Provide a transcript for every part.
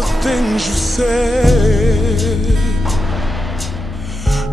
the things you said.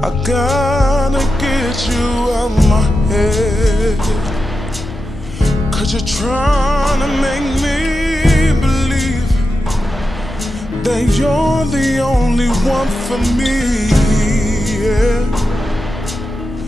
I gotta get you out my head. Cause you're trying to make me believe that you're the only one for me. Yeah.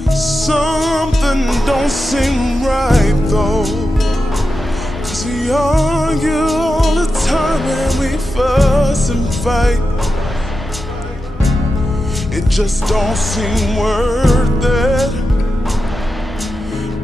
Something don't seem right though. Cause you're you when we fuss and fight. It just don't seem worth it.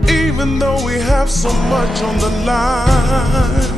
Even though we have so much on the line,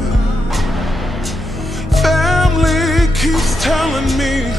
family keeps telling me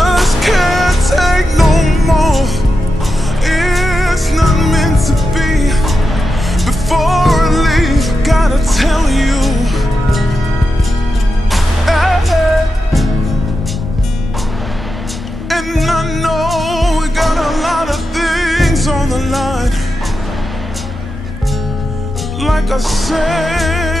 I say.